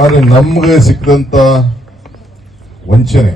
ಆದ್ರೆ ನಮಗೆ ಸಿಕ್ಕಂತ ವಂಚನೆ.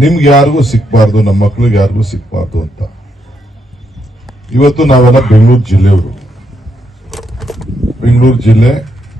ನಿಮ್ಗೆ ಯಾರಿಗೂ ಸಿಕ್ಬಾರ್ದು, ನಮ್ಮ ಮಕ್ಳಿಗೆ ಯಾರಿಗೂ ಸಿಕ್ಬಾರ್ದು ಅಂತ. ಇವತ್ತು ನಾವೆಲ್ಲ ಬೆಂಗಳೂರು ಜಿಲ್ಲೆಯವರು. ಬೆಂಗಳೂರು ಜಿಲ್ಲೆ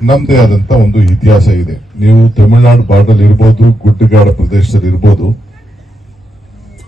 ನಮ್ದೇ ಆದಂತ ಒಂದು ಇತಿಹಾಸ ಇದೆ. ನೀವು ತಮಿಳುನಾಡು ಬಾರ್ಡರ್ ಇರ್ಬೋದು, ಗುಡ್ಡಗಾಡ ಪ್ರದೇಶದಲ್ಲಿ ಇರ್ಬೋದು.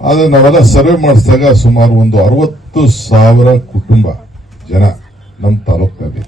ಆದರೆ ನಾವೆಲ್ಲ ಸರ್ವೆ ಮಾಡಿಸಿದಾಗ ಸುಮಾರು ಒಂದು ಅರವತ್ತು ಸಾವಿರ ಕುಟುಂಬ ಜನ ನಮ್ಮ ತಾಲೂಕಿನಲ್ಲಿ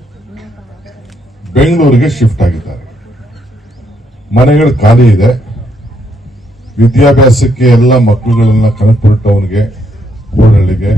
ಬೆಂಗಳೂರಿಗೆ ಶಿಫ್ಟ್ ಆಗಿದ್ದಾರೆ. ಮನೆಗಳು ಖಾಲಿ ಇದೆ. ವಿದ್ಯಾಭ್ಯಾಸಕ್ಕೆ ಎಲ್ಲ ಮಕ್ಕಳುಗಳನ್ನ ಕನಕಪುರ ಟೌನ್ಗೆ ಕೋಡಹಳ್ಳಿಗೆ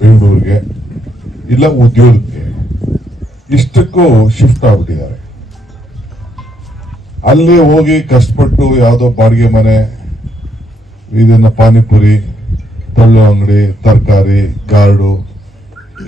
ಬೆಂಗಳೂರಿಗೆ, ಇಲ್ಲ ಉದ್ಯೋಗಕ್ಕೆ ಇಷ್ಟಕ್ಕೂ ಶಿಫ್ಟ್ ಆಗ್ಬಿಟ್ಟಿದ್ದಾರೆ. ಅಲ್ಲಿ ಹೋಗಿ ಕಷ್ಟಪಟ್ಟು ಯಾವುದೋ ಬಾಡಿಗೆ ಮನೆ, ಇದನ್ನ ಪಾನಿಪುರಿ, ತಳ್ಳು ಅಂಗಡಿ, ತರಕಾರಿ ಗಾರ್ಡು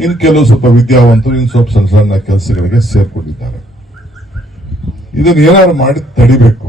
ಇನ್ ಕೆಲವು ಸ್ವಲ್ಪ ವಿದ್ಯಾವಂತರು, ಇನ್ನು ಸ್ವಲ್ಪ ಸಣ್ಣ ಸಣ್ಣ ಕೆಲಸಗಳಿಗೆ ಸೇರ್ಕೊಂಡಿದ್ದಾರೆ. ಇದನ್ನ ಏನಾದ್ರು ಮಾಡಿ ತಡಿಬೇಕು.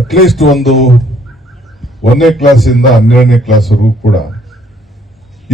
ಅಟ್ಲೀಸ್ಟ್ ಒಂದು ಒಂದನೇ ಕ್ಲಾಸಿಂದ ಹನ್ನೆರಡನೇ ಕ್ಲಾಸ್ವರೆಗೂ ಕೂಡ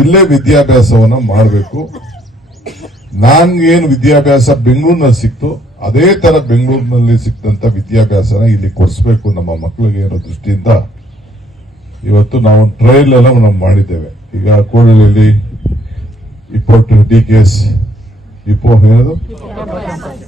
ಇಲ್ಲೇ ವಿದ್ಯಾಭ್ಯಾಸವನ್ನ ಮಾಡಬೇಕು. ಏನು ವಿದ್ಯಾಭ್ಯಾಸ ಬೆಂಗಳೂರಿನಲ್ಲಿ ಸಿಕ್ತು, ಅದೇ ತರ ಬೆಂಗಳೂರಿನಲ್ಲಿ ಸಿಕ್ತಂತ ವಿದ್ಯಾಭ್ಯಾಸನ ಇಲ್ಲಿ ಕೊಡಿಸ್ಬೇಕು ನಮ್ಮ ಮಕ್ಕಳಿಗೆ ಇರೋ ದೃಷ್ಟಿಯಿಂದ ಇವತ್ತು ನಾವು ಟ್ರಯಲ್ ಎಲ್ಲ ನಾವು ಮಾಡಿದ್ದೇವೆ. ಈಗ ಕೋಡಳ್ಳಿಯಲ್ಲಿ ಇಪ್ಪೋ ಡಿ ಕೆ ಎಸ್ ಇಪ್ಪೋ ಹೇಳೋದು?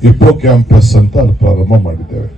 ಇಪ್ಪೋ ಕ್ಯಾಂಪಸ್ ಅಂತ ಅಲ್ಲಿ ಪ್ರಾರಂಭ ಮಾಡಿದ್ದೇವೆ.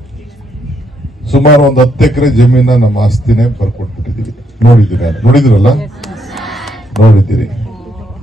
ಸುಮಾರು ಒಂದು ಹತ್ತು ಎಕರೆ ಜಮೀನ ನಮ್ಮ ಆಸ್ತಿನೇ ಬರ್ಕೊಟ್ಬಿಟ್ಟಿದ್ದೀವಿ. ನೋಡಿದ್ದೀರಿ? ನೋಡಿದಿರಲ್ಲ? ನೋಡಿದ್ದೀರಿ.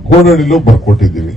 ಕೋಡಳ್ಳಿಲೂ ಬರ್ಕೊಟ್ಟಿದ್ದೀವಿ.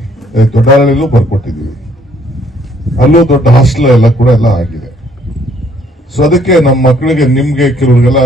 ದೊಡ್ಡಹಳ್ಳಿಲೂ ಬರ್ಕೊಟ್ಟಿದ್ದೀವಿ. ಅಲ್ಲೂ ದೊಡ್ಡ ಹಾಸ್ಟೆಲ್ ಎಲ್ಲ ಕೂಡ ಎಲ್ಲ ಆಗಿದೆ. ಸೊ ಅದಕ್ಕೆ ನಮ್ಮ ಮಕ್ಕಳಿಗೆ, ನಿಮ್ಗೆ ಕೆಲವ್ರಿಗೆಲ್ಲ,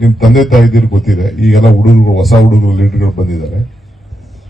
ನಿಮ್ ತಂದೆ ತಾಯಿದಿರು ಗೊತ್ತಿದೆ, ಈಗೆಲ್ಲ ಹುಡುಗರು, ಹೊಸ ಹುಡುಗರು ಲೀಡರ್ಗಳು ಬಂದಿದ್ದಾರೆ.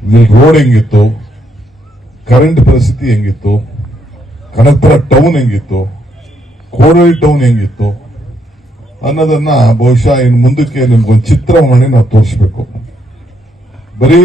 ಇಲ್ಲಿ ರೋಡ್ ಹೆಂಗಿತ್ತು? ಕರೆಂಟ್ ಪರಿಸ್ಥಿತಿ ಹೆಂಗಿತ್ತು? ಕನಕಪುರ ಟೌನ್ ಹೆಂಗಿತ್ತು? ಕೋಡಳ್ಳಿ ಟೌನ್ ಹೆಂಗಿತ್ತು? ಅನ್ನೋದನ್ನ ಬಹುಶಃ ಇನ್ನು ಮುಂದಕ್ಕೆ ನಿಮ್ಗೊಂದು ಚಿತ್ರ ಮಾಡಿ ನಾವು ತೋರಿಸ್ಬೇಕು. ಬರೀ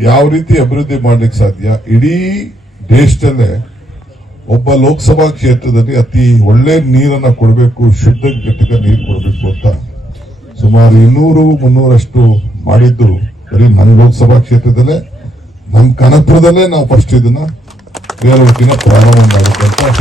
ಯಾವ ರೀತಿ ಅಭಿವೃದ್ಧಿ ಮಾಡ್ಲಿಕ್ಕೆ ಸಾಧ್ಯ? ಇಡೀ ದೇಶದಲ್ಲೇ ಒಬ್ಬ ಲೋಕಸಭಾ ಕ್ಷೇತ್ರದಲ್ಲಿ ಅತಿ ಒಳ್ಳೆ ನೀರನ್ನ ಕೊಡಬೇಕು, ಶುದ್ಧ ಘಟಕ ನೀರು ಕೊಡಬೇಕು ಅಂತ ಸುಮಾರು ಇನ್ನೂರು ಮುನ್ನೂರಷ್ಟು ಮಾಡಿದ್ದು ಬರೀ ನನ್ನ ಲೋಕಸಭಾ ಕ್ಷೇತ್ರದಲ್ಲೇ ನಮ್ಮ ಕನಕಪುರದಲ್ಲೇ ನಾವು ಫಸ್ಟ್ ಇದನ್ನ ಬೇರೆವತ್ತಿನ ಪ್ರಾರಂಭ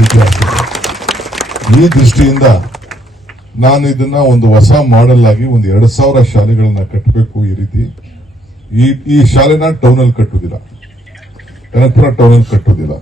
ಇತಿಹಾಸ ಇದೆ. ಈ ದೃಷ್ಟಿಯಿಂದ ನಾನು ಇದನ್ನ ಒಂದು ಹೊಸ ಮಾಡೆಲ್ ಆಗಿ ಒಂದು ಎರಡು ಸಾವಿರ ಶಾಲೆಗಳನ್ನ ಕಟ್ಟಬೇಕು ಈ ರೀತಿ. ಈ ಈ ಶಾಲೆನ ಟೌನಲ್ಲಿ ಅಲ್ಲಿ ಕಟ್ಟುದಿಲ್ಲ. ಕನಕಪುರ ಟೌನ್ ಅಲ್ಲಿ ಕಟ್ಟುದಿಲ್ಲ.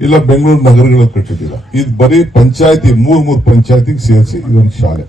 ಇಲ್ಲ ಬೆಂಗಳೂರು ನಗರಗಳಲ್ಲಿ ಕಟ್ಟುದಿಲ್ಲ. ಇದು ಬರೀ ಪಂಚಾಯತಿ, ಮೂರ್, ಮೂರು ಪಂಚಾಯತಿಗೆ ಸೇರಿಸಿ ಇದೊಂದು ಶಾಲೆ.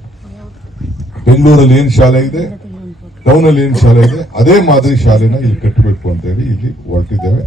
ಬೆಂಗಳೂರಲ್ಲಿ ಏನು ಶಾಲೆ ಇದೆ? ಟೌನ್ ಅಲ್ಲಿ ಏನ್ ಶಾಲೆ ಇದೆ ಅದೇ ಮಾದರಿ ಶಾಲೆನ ಇಲ್ಲಿ ಕಟ್ಟಬೇಕು ಅಂತ ಹೇಳಿ ಇಲ್ಲಿ ಹೊರಟಿದ್ದೇವೆ.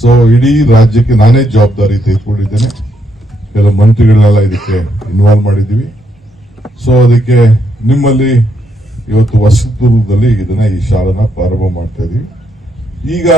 ಸೊ ಇಡೀ ರಾಜ್ಯಕ್ಕೆ ನಾನೇ ಜವಾಬ್ದಾರಿ ತೆಗೆದುಕೊಂಡಿದ್ದೇನೆ. ಕೆಲವು ಮಂತ್ರಿಗಳನ್ನೆಲ್ಲ ಇದಕ್ಕೆ ಇನ್ವಾಲ್ವ್ ಮಾಡಿದ್ದೀವಿ. ಸೊ ಅದಕ್ಕೆ ನಿಮ್ಮಲ್ಲಿ ಇವತ್ತು ಹೊಸದುರ್ಗದಲ್ಲಿ ಇದನ್ನ ಈ ಶಾಲೆನ ಪ್ರಾರಂಭ ಮಾಡ್ತಾ ಇದೀವಿ. ಈಗ